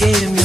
gave me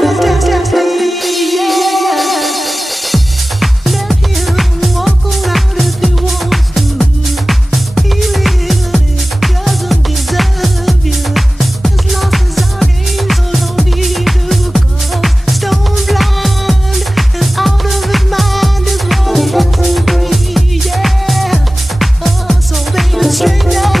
stranger